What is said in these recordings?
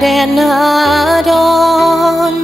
แดนนาดอน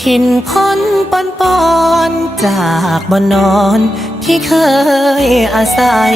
ทินพ้นปอนปอนจากบนนอนที่เคยอาศัย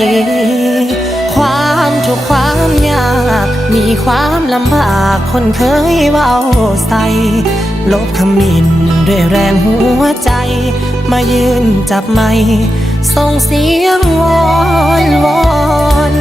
ความทุกข์ความยาก มีความลำบากคนเคยเว้าใส่ลบขมินด้วยแรงหัวใจ มายืนจับไม้ส่งเสียงวอนวอน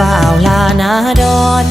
บ่าวลานาดอน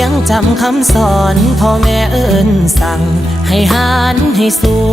ยังจำคำสอนพ่อแม่เอิญสั่ง ให้หานให้สู้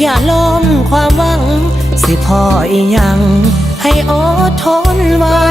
อย่าล้มความหวัง สิพ่ออีหยัง ให้อดทนไว้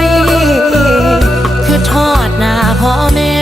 คือทอดหน้าพ่อแม่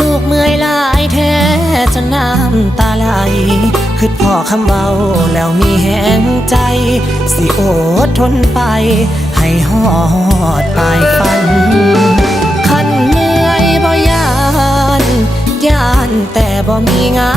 ลูกเมื่อยลายแท้จนน้ำตาไหลคือพ่อคำเบาแล้วมีแหงใจ สิอดทนไป ให้หอดปลายฝัน บ่มีงา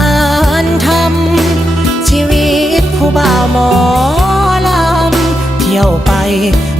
นทำชีวิตผู้บ่าวหมอลำ เที่ยวไป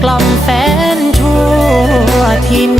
กล่อมแฟนทั่วทิน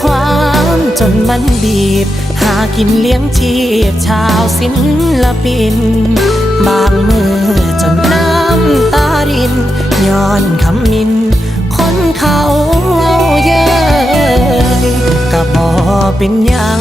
ความจนมันบีบ หากินเลี้ยงชีพชาวศิลปิน บางมือจนน้ำตาริน ย้อนคำมิน คนเขาเยอะก็บอเป็นยัง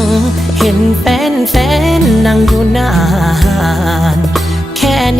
เห็นแฟนแฟน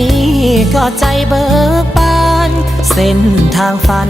นี้ก็ใจเบิกบาน เส้นทางฝัน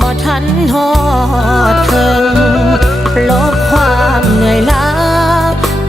บ่ทันหอดเคิงลบความเหนื่อยล้า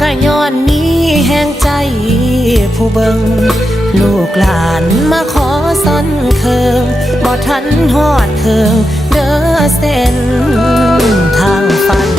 ก็ย้อนนี้แห่งใจผู้เบิงลูกหลานมาขอซ่อนเคิงบ่ทันหอดเคิงเด้อเส้นทางฝัน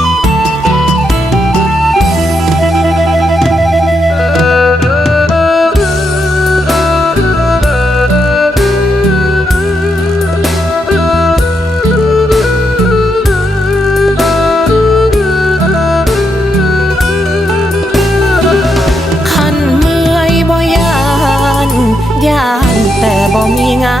แต่บ่มีงา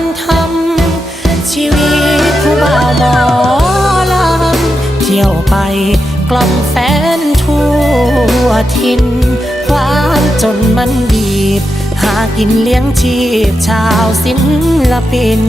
นทำชีวิตผู้บ่าวหมอลำเที่ยวไปกล่อมแฟนทั่วทิน ความจนมันบีบ หากินเลี้ยงชีพชาวศิลปิน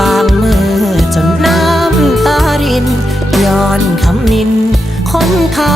บางมือจนน้ำตารินย้อนคำมิน คนเขา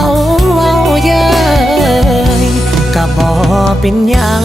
เอาเยอะก็บอเป็นยัง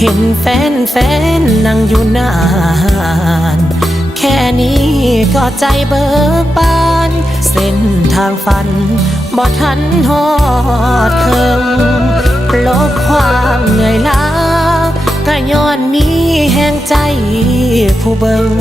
เห็นแฟนแฟนนั่งอยู่นาน แค่นี้ก็ใจเบิกบาน เส้นทางฝันบ่ทันหอดเคิงลบความเหนื่อยล้า ก็ย้อนมีแห่งใจผู้เบิง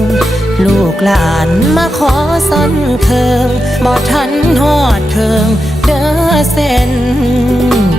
ลูกหลานมาขอซ่อนเทิงบ่ทันหอดเทิงเด้อเส้น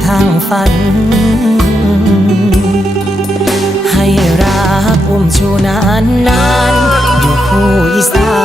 ทางฝัน ให้รักอุ้มชูนานนานอยู่คู่อีสาน